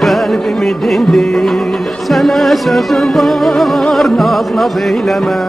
Kalbimi dindir sana sözüm var Naz naz eyleme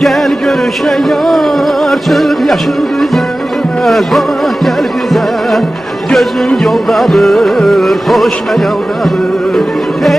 Gel görüşe yar Çık yaşıl güzel Bak gel bize Gözüm yoldadır Hoş hayaldadır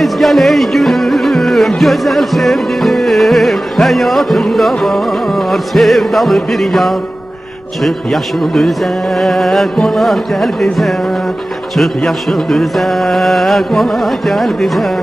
Tez gel ey gülüm Güzel sevgilim. Hayatımda var Sevdalı bir yar. Çık yaşıl düze, konak gel bize. Çık yaşıl düze, konak gel bize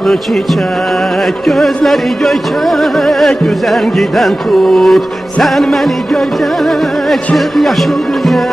Yanağı çiçek, gözleri gökek Güzel giden tut, sen beni gölge Çık yaşıl düze,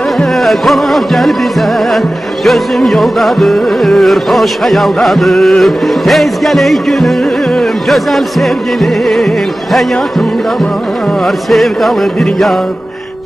konak gel bize. Gözüm yoldadır, hoş hayaldadır. Tez gel ey gülüm, güzel sevgilim. Hayatımda var sevdalı bir yar.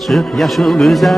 Çık yaşıl düze,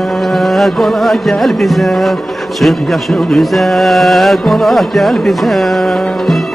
kola gel bize. Çık yaşıl düze, kola gel bize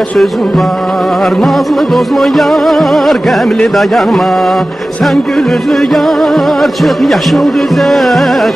Birce sözüm var Nazlı dozlu yar Gemli dayanma. Sen gül yüzlü yar Çık yaşıl düze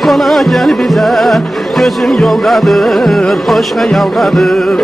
Kola gel bize Gözüm yoldadır Hoş hayaldadır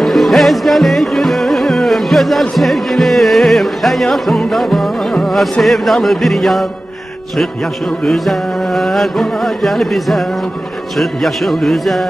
Ez gel ey gülüm Güzel sevgilim Hayatımda var Sevdalı bir yar. Çık yaşıl düze, kola gel bize Çık yaşıl düze,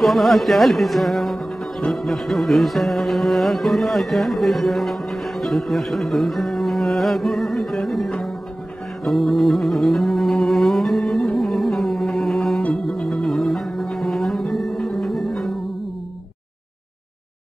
kola gel bize Çık yaşıl düze, kola gel bize. Çık yaşıl düze, kola gel bize